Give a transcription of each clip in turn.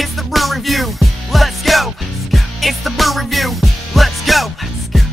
It's the brew review. Let's go. It's the brew review. Let's go.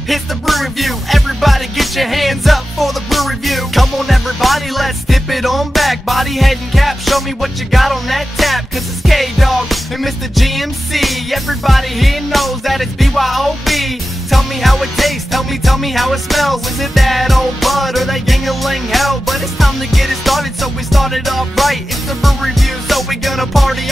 It's the brew review. Everybody get your hands up for the brew review. Come on, everybody, let's dip it on back. Body, head, and cap. Show me what you got on that tap. Cause it's K Dog and Mr. GMC. Everybody here knows that it's BYOB. Tell me how it tastes. Tell me, tell me how it smells. Is it that old bud or that Yuengling hell? But it's time to get it started, so we started off right. It's the brew review, so gonna party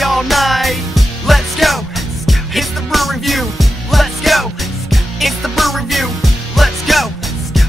all night. Let's go. It's the brew review. Let's go. It's the brew review. Let's go.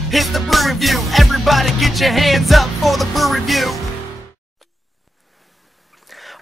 It's the brew review. Everybody get your hands up for the brew review.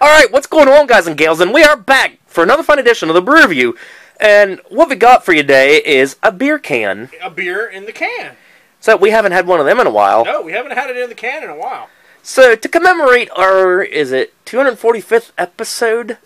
All right, what's going on, guys and gals? And we are back for another fun edition of the Brew Review. And what we got for you today is a beer can. A beer in the can. So we haven't had one of them in a while. No, we haven't had it in the can in a while. So to commemorate our, is it 245th episode?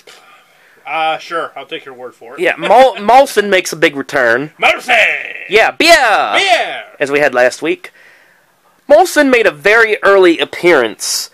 Uh, sure. I'll take your word for it. Yeah, Mol- Molson makes a big return. Mercy! Yeah, beer! Beer! As we had last week. Molson made a very early appearance,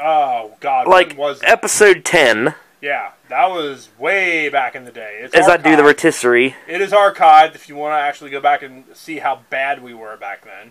Oh, God. like was that? episode 10, Yeah, that was way back in the day. It's as I do the rotisserie. It is archived if you want to actually go back and see how bad we were back then.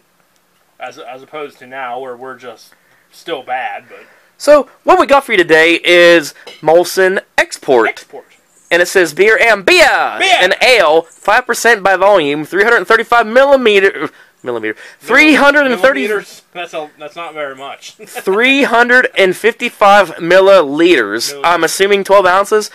As, as opposed to now, where we're just still bad, but. So what we got for you today is Molson Export. Export. And it says beer and beer, beer. an ale, five percent by volume, 335 millimeter millimeter, 330. That's a, that's not very much. 355 milliliters. I'm assuming 12 ounces.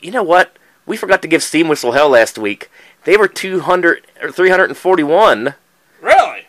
You know what? We forgot to give Steam Whistle Hell last week. They were 200 or 341.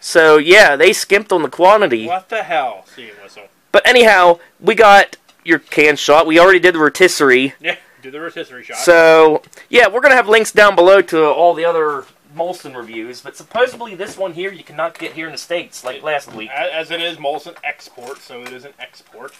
So yeah, they skimped on the quantity. What the hell, Steam Whistle? But anyhow, we got your can shot. We already did the rotisserie. Yeah, do the rotisserie shot. So, yeah, we're going to have links down below to all the other Molson reviews, but supposedly this one here you cannot get here in the States like last week. As it is Molson export, so it is an export.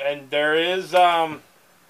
And there is um,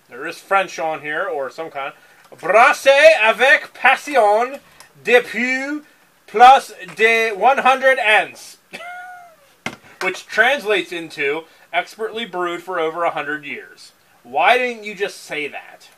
there is French on here or some kind. Brasser avec passion depuis plus de 100 ans, which translates into expertly brewed for over 100 years. Why didn't you just say that?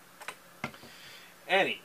Anyway.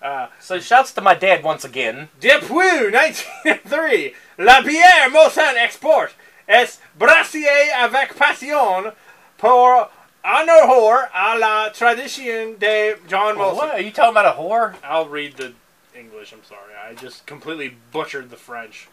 Uh, So, shouts to my dad once again. Depuis 1903, la bière Molson Export est brassée avec passion pour honneur à la tradition de John Molson. What? Are you talking about a whore? I'll read the English, I'm sorry. I just completely butchered the French.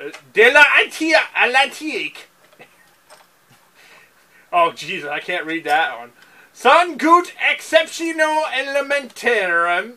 Uh, De la Antia à l'Antique. oh, Jesus, I can't read that one. Son goût exceptionnel elementaire.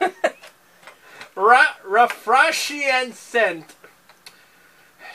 Ra- Rafraîchissant.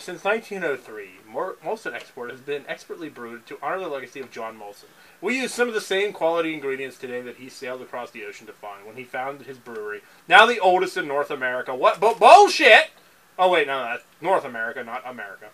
Since 1903, Mor- Molson Export has been expertly brewed to honor the legacy of John Molson. We use some of the same quality ingredients today that he sailed across the ocean to find when he founded his brewery. Now the oldest in North America. What? Bu- bullshit! Oh wait, no, that's North America, not America.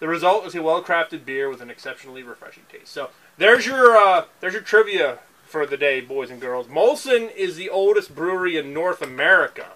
The result is a well-crafted beer with an exceptionally refreshing taste. So there's your uh, there's your trivia for the day, boys and girls. Molson is the oldest brewery in North America,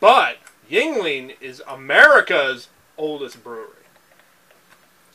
but Yuengling is America's oldest brewery.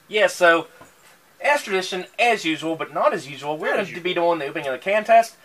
Yeah, so, as tradition, as usual, but not as usual, we're going to be doing the opening of the can test,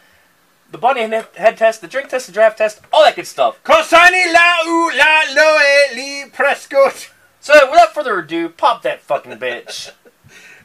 the bunny head head test, the drink test, the draft test, all that good stuff. Consani la ou la loe li prescott. So, without further ado, pop that fucking bitch.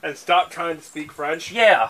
And stop trying to speak French Yeah,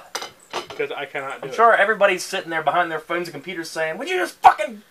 because I cannot do I'm it. sure everybody's sitting there behind their phones and computers saying, Would you just fucking.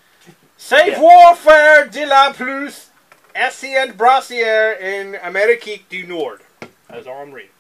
Savoir-faire de la plus ancien brassière in Amérique du Nord. That's all I'm reading.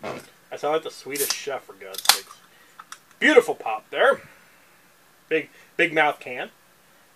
I sound like the Swedish chef for God's sakes. Beautiful pop there. Big big mouth can.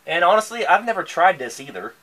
And honestly, I've never tried this either.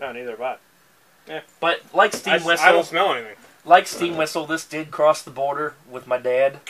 No, neither have I. But like Steam s- Whistle, I don't smell anything. like Steam Whistle, this did cross the border with my dad.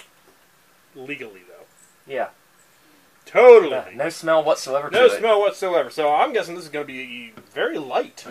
Legally though. Yeah, Totally. no, no smell whatsoever. No to it. smell whatsoever. So I'm guessing this is going to be very light.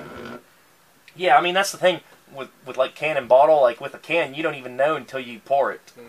Yeah, I mean that's the thing with with like can and bottle. Like with a can, you don't even know until you pour it. Mm.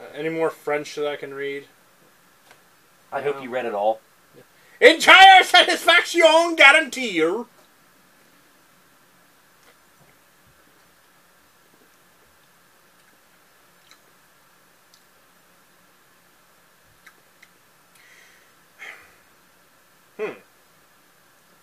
Uh, any more French that I can read? I no. hope you read it all. Yeah. Entire satisfaction guarantee. Hmm.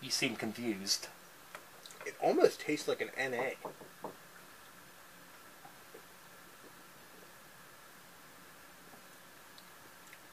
You seem confused. Almost tastes like an NA.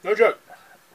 No joke.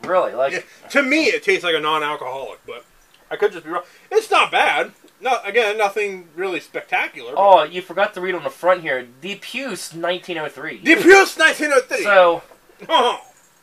Really? Like, Yeah, to me, it tastes like a non-alcoholic, but I could just be wrong. It's not bad. No, again, nothing really spectacular. oh, you forgot to read on the front here. Depuce 1903. Depuce 1903. So, oh,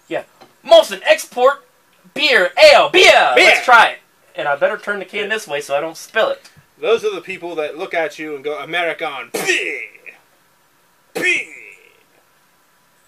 yeah, Molson Export Beer Ale Beer. Beer. Let's try it. And I better turn the can this way so I don't spill it. Those are the people that look at you and go, "American,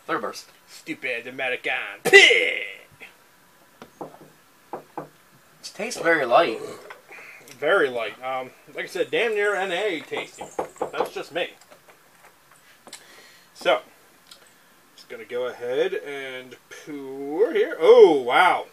Third burst. stupid American, beer." It tastes very light. Very light. Um, like I said, damn near NA tasting. That's just me. So, just gonna go ahead and pour here. Oh wow!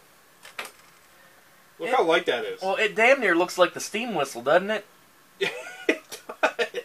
Look It- how light that is. Well, it damn near looks like the steam whistle, doesn't it? it does. Dad,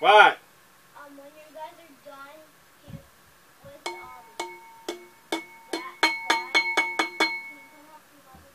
Why? um, when you guys are done with um that that, can you come up and let me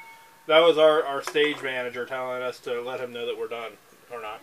know? That was our, our stage manager telling us to let him know that we're done or not.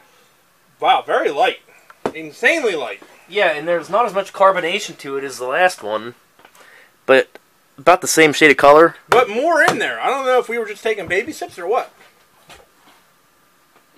Wow, very light. Insanely light. Yeah, and there's not as much carbonation to it as the last one, but about the same shade of color. But more in there. I don't know if we were just taking baby sips or what.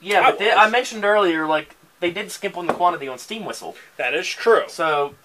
Yeah, I but they. I mentioned earlier, like they did skimp on the quantity on steam whistle, That is true. so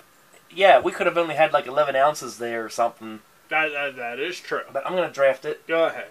yeah, we could have only had like 11 ounces there or something. That, that, that is true. But I'm gonna draft it. Go ahead.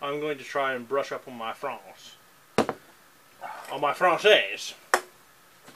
I'm going to try and brush up on my France. On my Française.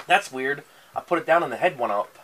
That's weird. I put it down and the head went up.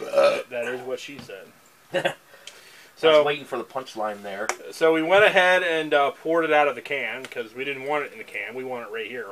That is what she said. so I was So, waiting for the punchline there. so we went ahead and uh, poured it out of the can because we didn't want it in the can. We want it right here.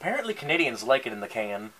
Apparently, Canadians like it in the can.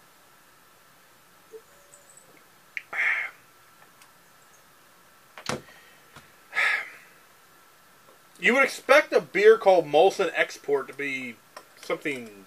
You would expect a beer called Molson Export to be something,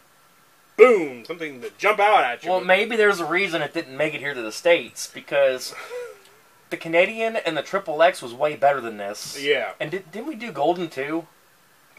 boom, something to jump out at you. Well, maybe there's a reason it didn't make it here to the states because the Canadian and the Triple X was way better than this. yeah, And did, didn't we do Golden too?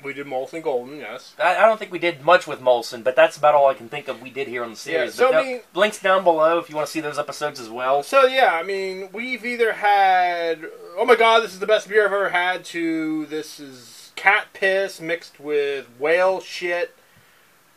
we did Molson Golden, yes. I, I don't think we did much with Molson, but that's about all I can think of we did here on the series. Yeah, so, no- mean- links down below if you want to see those episodes as well. So yeah, I mean, we've either had, oh my god, this is the best beer I've ever had, to this is cat piss mixed with whale shit,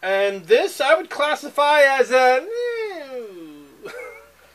and this I would classify as a, eh,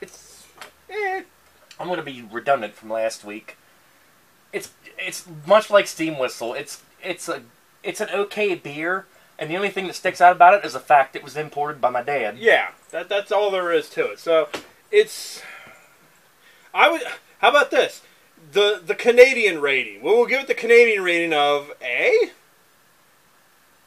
it's, eh, I'm going to be redundant from last week. It's it's much like Steam Whistle. It's it's a it's an okay beer, and the only thing that sticks out about it is the fact it was imported by my dad. Yeah, that that's all there is to it. So it's I would how about this? The the Canadian rating. Well, we'll give it the Canadian rating of A.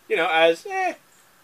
You know, as eh.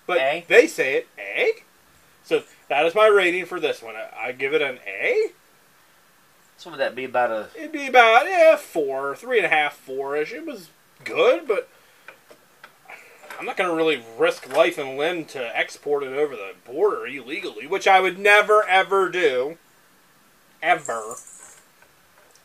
But A? they say it A. So that is my rating for this one. I, I give it an A. So would that be about a It'd be about yeah, four, three and a half, four ish. It was good, but I'm not gonna really risk life and limb to export it over the border illegally, which I would never ever do. Ever.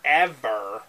Ever.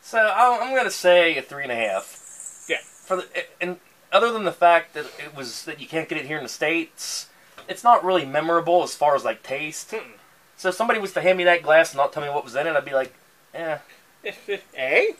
So I'm, I'm gonna say a three and a half. Yeah. For the and other than the fact that it was that you can't get it here in the states, it's not really memorable as far as like taste. Hmm. So if somebody was to hand me that glass and not tell me what was in it, I'd be like, eh. If,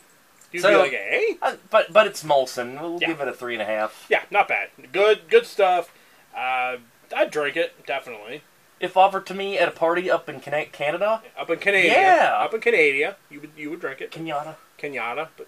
You'd be like A? Uh, but but it's Molson. We'll Yeah. give it a three and a half. Yeah, not bad. Good good stuff. Uh, I'd drink it, definitely. If offered to me at a party up in Canada, Up in Canada. Yeah. Up in Canada, you would you would drink it. Kenyatta. Kenyatta, but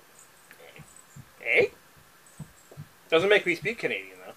eh? Doesn't make me speak Canadian though.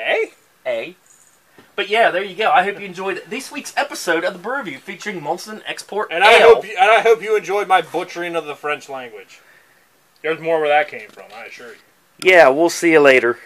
Eh? A. But yeah, there you go. I hope you enjoyed this week's episode of the Brew Review featuring Molson Export And I Ale. hope you, and I hope you enjoyed my butchering of the French language. There's more where that came from, I assure you. Yeah, we'll see you later.